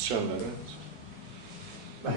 Possiamo andare? Vai.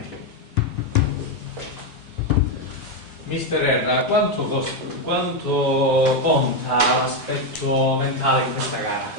Mister Erra, quanto, cost- quanto conta l'aspetto mentale in questa gara?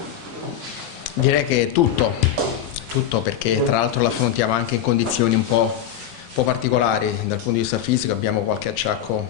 Direi che tutto, tutto perché tra l'altro la affrontiamo anche in condizioni un po', un po' particolari dal punto di vista fisico, abbiamo qualche acciacco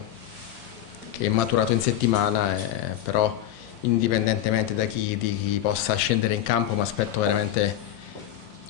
che è maturato in settimana, eh, però indipendentemente da chi, di chi possa scendere in campo mi aspetto veramente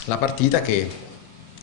la partita che,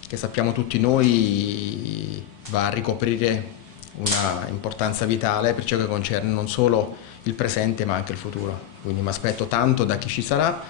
che sappiamo tutti noi va a ricoprire una importanza vitale per ciò che concerne non solo il presente ma anche il futuro. Quindi mi aspetto tanto da chi ci sarà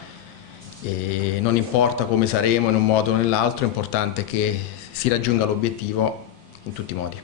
e non importa come saremo in un modo o nell'altro, è importante che si raggiunga l'obiettivo in tutti i modi.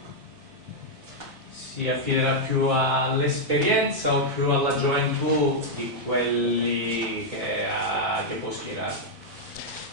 Si affiderà più all'esperienza o più alla gioventù di quelli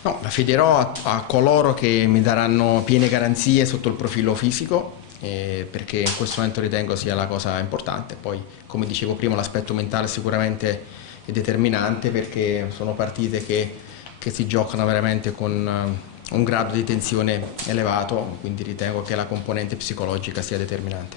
No, la affiderò a, a coloro che mi daranno piene garanzie sotto il profilo fisico eh, perché in questo momento ritengo sia la cosa importante. Poi, come dicevo prima, l'aspetto mentale sicuramente è determinante perché sono partite che, che si giocano veramente con uh, un grado di tensione elevato, quindi ritengo che la componente psicologica sia determinante.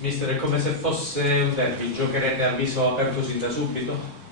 Mister, è come se fosse un derby, giocherete a viso aperto sin da subito?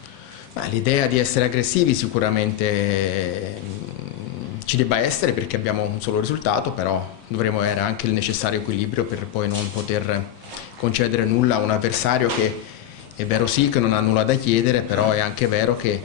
L'idea di essere aggressivi sicuramente mm, ci debba essere perché abbiamo un solo risultato, però dovremo avere anche il necessario equilibrio per poi non poter concedere nulla a un avversario che è vero sì che non ha nulla da chiedere, però è anche vero che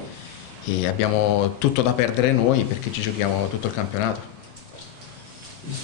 eh, abbiamo tutto da perdere noi perché ci giochiamo tutto il campionato.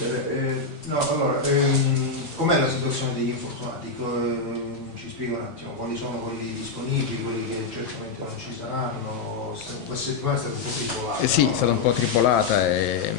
Eh, no, allora, ehm, com'è la situazione degli infortunati? Eh, ci spiega un attimo quali sono quelli disponibili, quelli che certamente non ci saranno? Questa settimana è stata un po' tripolata. Eh sì, no? è stata un po' tripolata. E,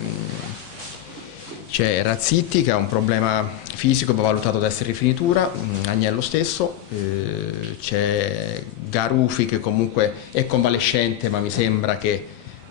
c'è Razzitti che ha un problema fisico, va valutato da essere rifinitura, Agnello stesso, eh, c'è Garufi che comunque è convalescente ma mi sembra che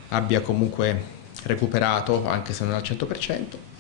abbia comunque recuperato anche se non al 100%.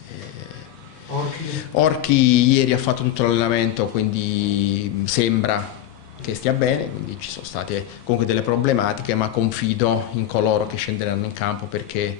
Orchi? Orchi ieri ha fatto tutto l'allenamento, quindi sembra che stia bene, quindi ci sono state comunque delle problematiche, ma confido in coloro che scenderanno in campo perché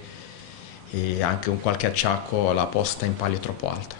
eh, anche un qualche acciacco la posta in palio è troppo alta.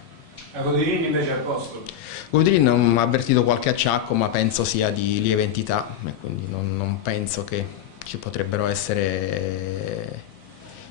A Codirini invece è a posto? Godrin ha avvertito qualche acciacco, ma penso sia di lieve entità, quindi non, non penso che ci potrebbero essere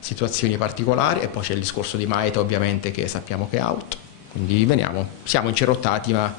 situazioni particolari e poi c'è il discorso di Maeta ovviamente che sappiamo che è out, quindi veniamo, siamo incerottati ma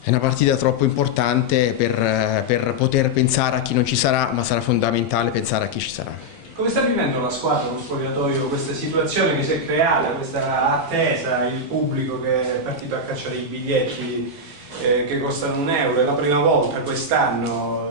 è una partita troppo importante per, per poter pensare a chi non ci sarà, ma sarà fondamentale pensare a chi ci sarà. Come sta vivendo la squadra, lo spogliatoio, questa situazione che si è creata, questa attesa, il pubblico che è partito a cacciare i biglietti eh, che costano un euro, è la prima volta quest'anno,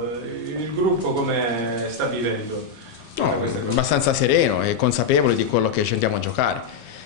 il gruppo come sta vivendo? No, abbastanza sereno e consapevole di quello che ci andiamo a giocare.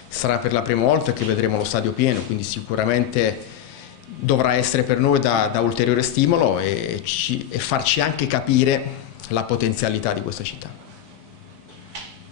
Sarà per la prima volta che vedremo lo stadio pieno, quindi sicuramente dovrà essere per noi da, da ulteriore stimolo e, ci, e farci anche capire la potenzialità di questa città.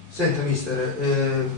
Senta mister, eh,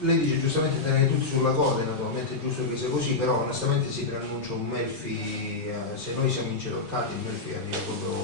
lei dice giustamente tenere tutti sulla coda, naturalmente è giusto che sia così, però onestamente si preannuncia un Melfi, eh, se noi siamo incerottati il Melfi arriva proprio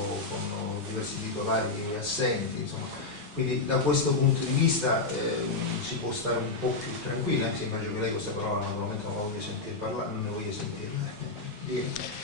diversi titolari assenti, insomma. quindi da questo punto di vista eh, si può stare un po' più tranquilli, anche se immagino che lei questa parola naturalmente non la voglia sentire parlare, non ne voglia sentire. Dire.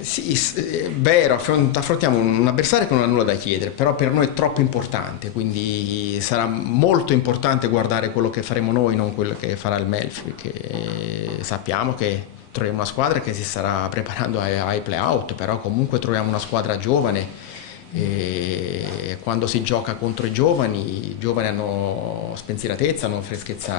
Sì, è vero, affrontiamo un avversario che non ha nulla da chiedere, però per noi è troppo importante, quindi sarà molto importante guardare quello che faremo noi, non quello che farà il Melfi, perché sappiamo che troviamo una squadra che si starà preparando ai, ai play-out, però comunque troviamo una squadra giovane e quando si gioca contro i giovani, i giovani hanno spensieratezza, hanno freschezza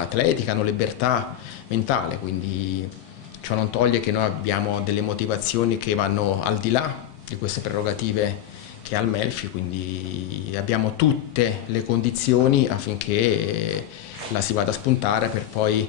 atletica, hanno libertà mentale, quindi Ciò non toglie che noi abbiamo delle motivazioni che vanno al di là di queste prerogative che ha il Melfi, quindi abbiamo tutte le condizioni affinché la si vada a spuntare per poi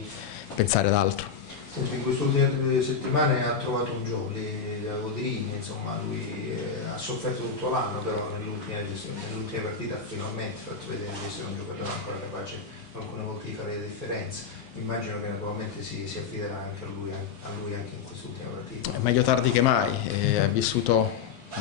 pensare ad altro. In queste ultime settimane ha trovato un Gioli da Godini, insomma lui eh, ha sofferto tutto l'anno, però nell'ultima, nell'ultima partita ha finalmente fatto vedere di essere un giocatore ancora capace alcune volte di fare le differenze immagino che naturalmente si, si affiderà anche a lui, a lui, anche in quest'ultima partita. È meglio tardi che mai, eh, ha vissuto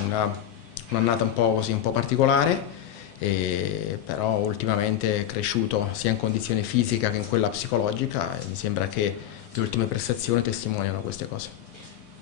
una, un'annata un po' così, un po' particolare e però ultimamente è cresciuto sia in condizione fisica che in quella psicologica e mi sembra che le ultime prestazioni testimoniano queste cose.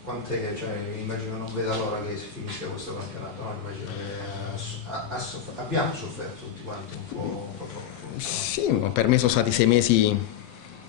Quant'è che, cioè, immagino non veda l'ora che si finisca questo campionato, no? immagino che ha, ha soff- abbiamo sofferto tutti quanti un po', un po troppo. Sì, ma per me sono stati sei mesi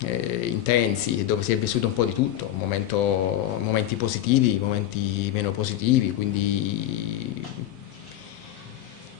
eh, intensi dove si è vissuto un po' di tutto, momento, momenti positivi, momenti meno positivi, quindi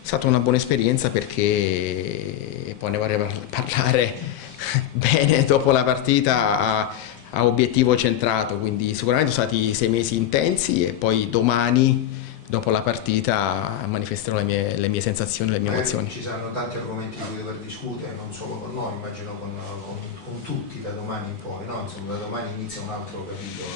è stata una buona esperienza perché poi ne vorrei parlare bene dopo la partita a, obiettivo centrato, quindi sicuramente sono stati sei mesi intensi e poi domani dopo la partita manifesterò le mie, le mie sensazioni, le mie emozioni. Ci saranno tanti argomenti di cui dover discutere, non solo con noi, immagino con, con, con tutti da domani in poi, no? Insomma, da domani inizia un altro capitolo.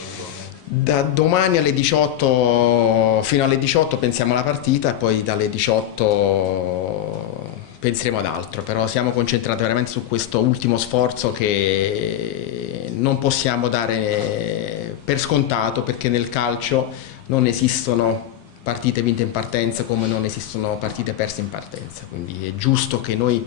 Da domani alle 18 fino alle 18 pensiamo alla partita e poi dalle 18 penseremo ad altro, però siamo concentrati veramente su questo ultimo sforzo che non possiamo dare per scontato perché nel calcio non esistono partite vinte in partenza come non esistono partite perse in partenza, quindi è giusto che noi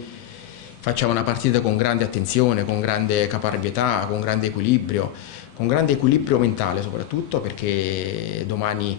facciamo una partita con grande attenzione, con grande caparbietà, con grande equilibrio, con grande equilibrio mentale soprattutto perché domani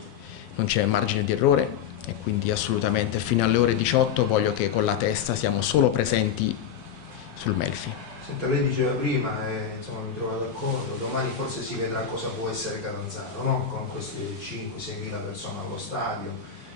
non c'è margine di errore e quindi assolutamente fino alle ore 18 voglio che con la testa siamo solo presenti sul Melfi. Senta, lei diceva prima, e insomma mi trovo d'accordo, domani forse si vedrà cosa può essere Catanzaro, no? con queste 5-6 mila persone allo stadio,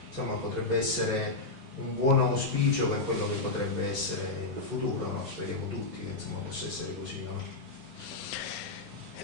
insomma potrebbe essere un buon auspicio per quello che potrebbe essere il futuro, no? speriamo tutti che insomma, possa essere così. No?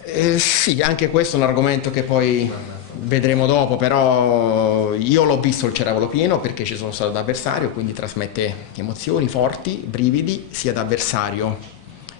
Eh, sì, anche questo è un argomento che poi vedremo dopo, però io l'ho visto il ceravolo pieno perché ci sono stato da avversario, quindi trasmette emozioni forti, brividi, sia da avversario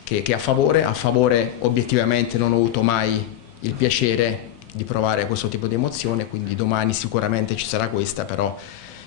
che, che a favore. A favore obiettivamente non ho avuto mai il piacere di provare questo tipo di emozione, quindi domani sicuramente ci sarà questa, però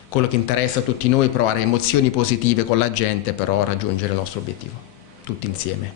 quello che interessa a tutti noi è provare emozioni positive con la gente, però raggiungere il nostro obiettivo, tutti insieme.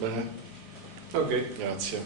Bene, Ok. grazie.